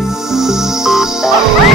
Oh.